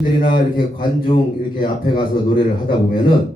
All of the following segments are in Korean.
들이나 이렇게 관중 이렇게 앞에 가서 노래를 하다 보면은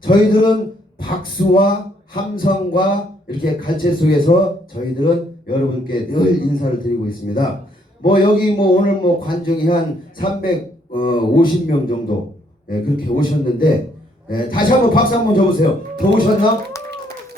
저희들은 박수와 함성과 이렇게 갈채 속에서 저희들은 여러분께 늘 인사를 드리고 있습니다. 뭐 여기 뭐 오늘 뭐 관중이 한 350명 정도 예, 그렇게 오셨는데 예, 다시 한번 박수 한번 줘보세요. 더 오셨나?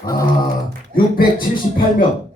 아 678명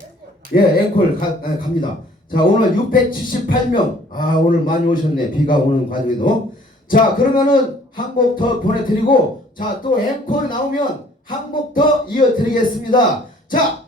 예 앵콜 가, 아, 갑니다. 자 오늘 678명. 아 오늘 많이 오셨네. 비가 오는 과정에도. 자 그러면은 한 곡 더 보내드리고 자 또 앵콜 나오면 한 곡 더 이어드리겠습니다. 자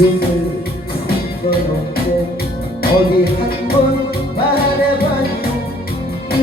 가슴을 덮어놓고 어디 한 번 말해봐요.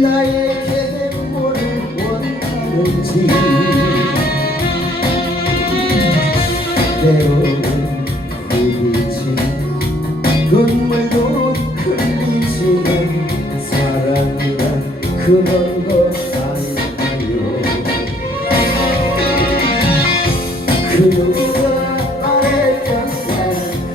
나에게 뭐를 원하는지. 때로는 후비지만 눈물도 흘리지만 사랑이란 그런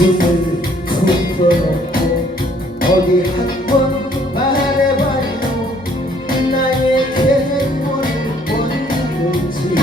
가슴을 덮어놓고 어디 한 번 말해봐요. 나에게 뭘 원하는지.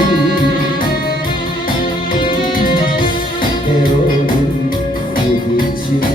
때로는 후비지만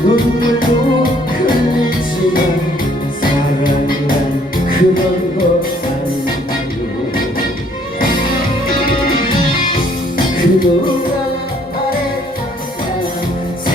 눈물도 흘리지만 사랑이란 그런 것 아닌가요? 그누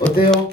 어때요?